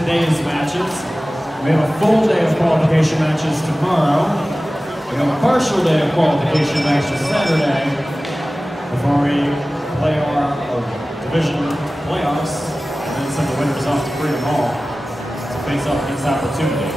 today's matches. We have a full day of qualification matches tomorrow. We have a partial day of qualification matches Saturday before we play our division playoffs and then send the winners off to Freedom Hall to face off against Opportunity.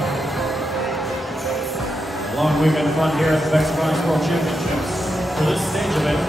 A long weekend of fun here at the Vexavice World Championships. For this stage of it,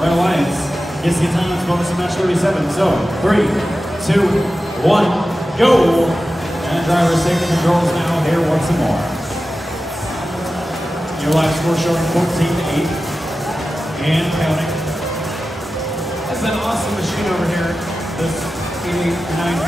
Red Alliance gets the autonomous bonus match 37. So, three, two, one, go! And driver safety controls now here once more. Your live score showing 14 to 8 and counting. That's an awesome machine over here. This 8899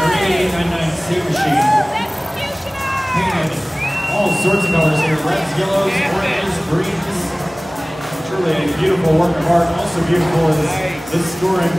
or 8899C machine. Painted all sorts of colors here. Reds, yellows, oranges, greens. Truly a beautiful work of art. Also beautiful is this scoring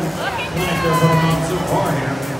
clinic they're putting on so far here.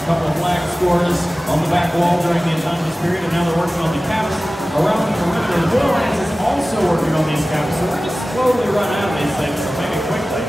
A couple of flag scores on the back wall during the autonomous period, and now they're working on the caps around the perimeter. The Blue Alliance is also working on these caps, so we're going to slowly run out of these things, so maybe quickly.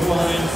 Blue Alliance,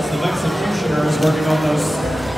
as the executioner, is working on those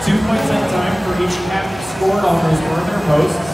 two points at a time for each cap scored on those perimeter posts.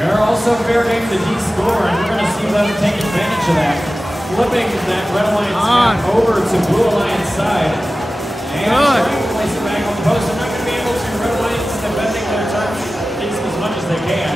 They're also fair game to D-score, and we're going to see them take advantage of that. Flipping that Red Alliance cap over to Blue Alliance side. And Good. trying to place it back on the post. They're not going to be able to. Red Alliance defending their target as much as they can.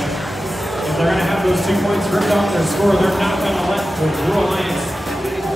If they're going to have those two points ripped off their score, they're not going to let the Blue Alliance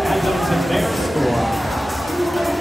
add them to their score.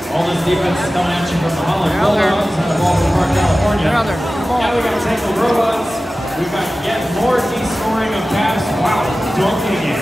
All this defense is coming at you from the Holland They're out there. Bulldogs and the Baldwin Park, California. They're out there. Good ball. Now we got to take the robots. We've got yet more de-scoring of caps. Wow, dunking it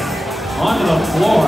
onto the floor.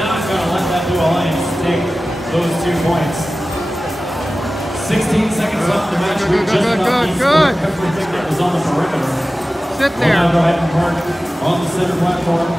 Not going to let that Blue Alliance take those two points. 16 seconds left in the match. Good, We good, good, good, good. everything that was on the perimeter. Sit We'll now go there. ahead and park on the center platform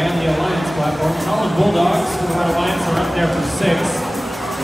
and the Alliance platform. Holland Bulldogs for the Red Alliance are up there for six.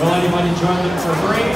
Will anybody join them for three?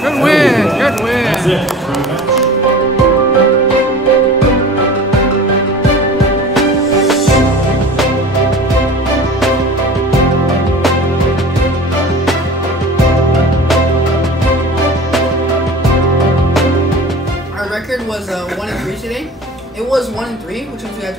Good win. Good win. That's it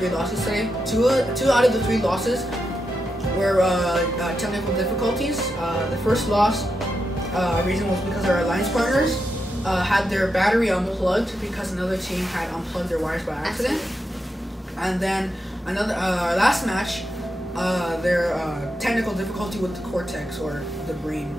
three losses today. Two two out of the three losses were uh, uh, technical difficulties. Uh, the first loss uh, reason was because our alliance partners uh, had their battery unplugged because another team had unplugged their wires by accident. And then another uh, last match, uh, their uh, technical difficulty with the cortex or the brain.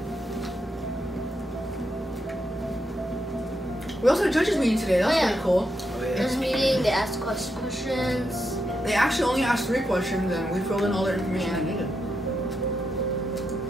We also had a judges meeting today. That was Oh, yeah. pretty cool. Just meeting, they ask quest- questions. They actually only asked three questions, and we filled in all their information they needed.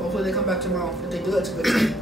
Hopefully, they come back tomorrow. If they do, it's a good thing.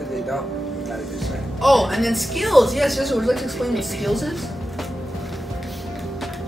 If they don't, not a good sign. Oh, and then skills. Yes, yes. Would you like to explain what skills is?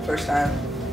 First time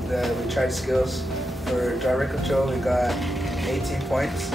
that we tried skills for driver control, we got 18 points.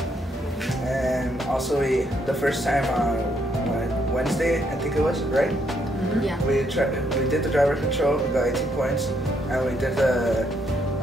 And also, we the first time on Wednesday, I think it was, right? Mm-hmm. Yeah. We tried, we did the driver control, we got 18 points, and we did the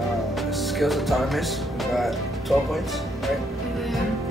um, skills autonomous, we got 12 points, right?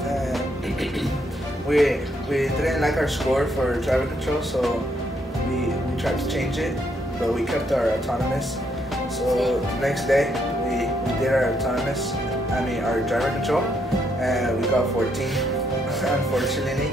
And we we didn't like our score for driver control, so we we tried to change it, but we kept our autonomous. So next day we, we did our autonomous, I mean our driver control, and we got 14, unfortunately.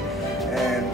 And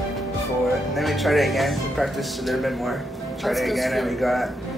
for and then we tried it again. We practiced a little bit more. Tried it again, and we got uh,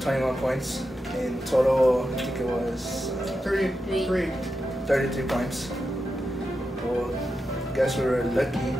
21 points in total. I think it was. Uh, Thirty-three. 33 points. Well, guess we were lucky.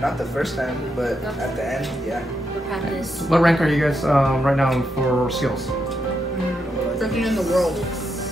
Not the first time, but Not- at the end, yeah. We practice. What rank are you guys um, right now for skills? Mm, Fifteen in the world.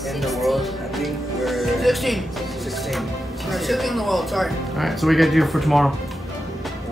In the world, I think we're Sixteen. 16. Or Sixteen in the world. Sorry. All right. So we got you for tomorrow.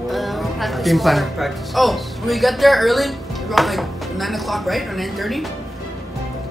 Um, practice Game plan. Practice. Oh, we got there early. Around like nine o'clock, right? Or nine thirty.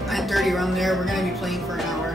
Nine thirty around there. We're gonna be playing for an hour.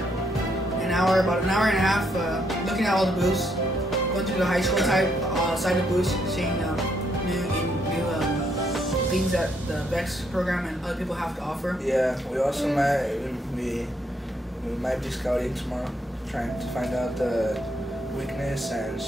An hour, about an hour and a half. Uh, looking at all the booths, going through the high school type uh, side of booths, seeing um, new new um, things that the Vex program and other people have to offer. Yeah, we also might we we might be scouting tomorrow, trying to find out the weakness and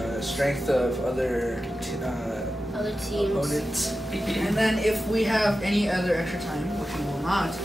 uh, strength of other t- uh, Other teams. opponents. And then if we have any other extra time, which we will not,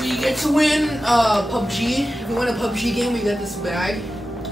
we get to win uh, PUBG. If we win a PUBG game, we get this bag,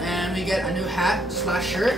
and we get a new hat slash shirt.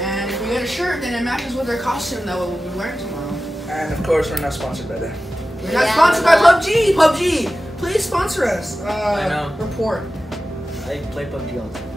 And if we get a shirt, then it matches with our costume that we'll be wearing tomorrow. And of course, we're not sponsored by them. We're not Yeah, sponsored by we're not. PUBG. PUBG, please sponsor us. Uh, I know. Report. I play PUBG all the time.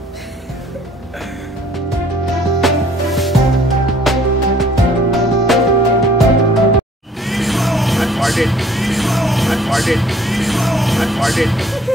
Farted. I farted.